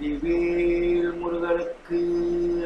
வெற்றிவேல் முருகனுக்கு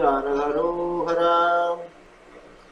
அரகரோகரா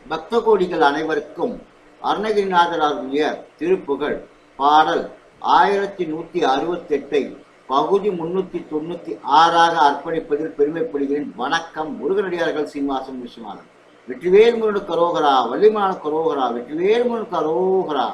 பக்த கோடிகள் அனைவருக்கும் அருணகிரிநாதராகிய திருப்புகழ் பாடல் ஆயிரத்தி நூற்றி அறுபத்தி எட்டை பகுதி முன்னூற்றி தொண்ணூற்றி ஆறாக அர்ப்பணிப்பதில் பெருமைப்படுகிறேன். வணக்கம். முருகனடியார்கள் சீனிவாசன் விஸ்வநாதன். வெற்றிவேல் முருகனுக்கு அரோகரா. வள்ளிமான கரோகரா வெற்றிவேல் முருகனுக்கு அரோகரா.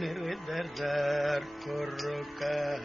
நிருதர் குருக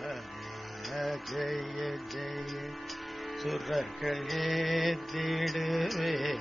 ஜெய ஜெய. சுரர்களே திடுவே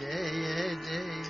ஜெய ஜெய.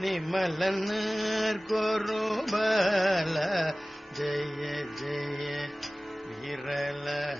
நிமலன் கொருபல ஜெய ஜெய. விரல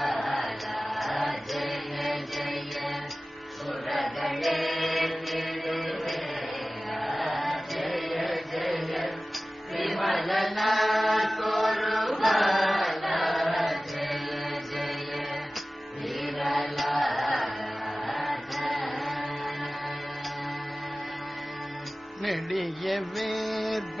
நெடிய வேற்படையானே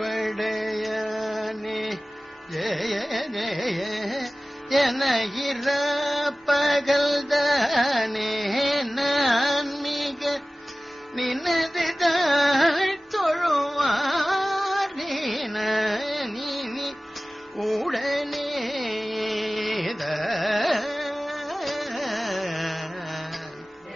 ஜெய ஜெய என இர பகல்தானே நான்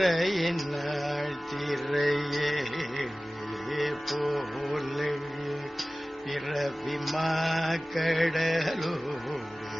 தரையினாள் திரையே போல பிறவிமா கடலோடு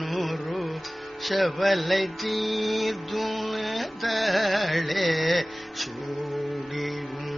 நூறு செவலை தீர்த்துணதளே சூடியும்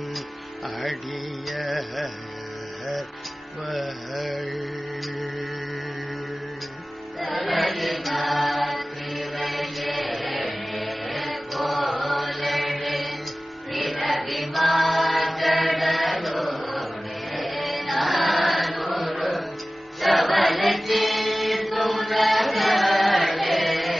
அடிய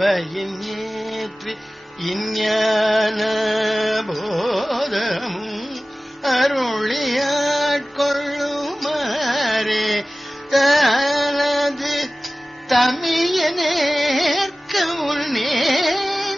சபையின் ஏற்றி இஞ்ஞான போதமும் அருளியாட்கொள்ளுமாறே தனது தமியனேற்க உன்னே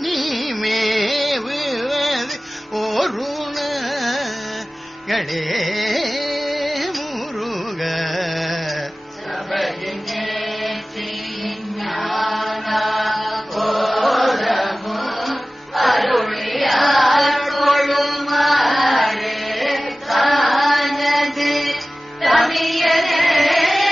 நீ மேவுவது ஒருணகளே முருக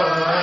Oh.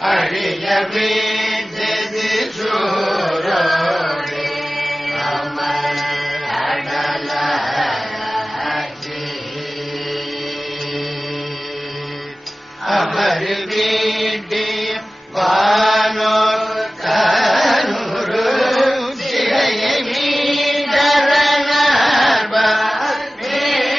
அழிய வேந்தது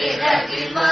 विरविमा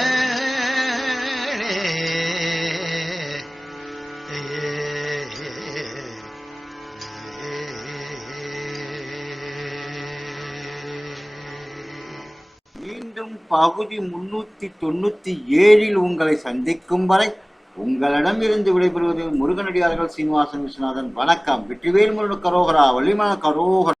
மீண்டும் பகுதி முன்னூத்தி தொண்ணூத்தி ஏழில் உங்களை சந்திக்கும் வரை உங்களிடமிருந்து விடைபெறுவது முருகனடியார்கள் சீனிவாசன் விஸ்வநாதன். வணக்கம். வெற்றிவேல் முருகன் கரோகரா. வள்ளிமன கரோகரா.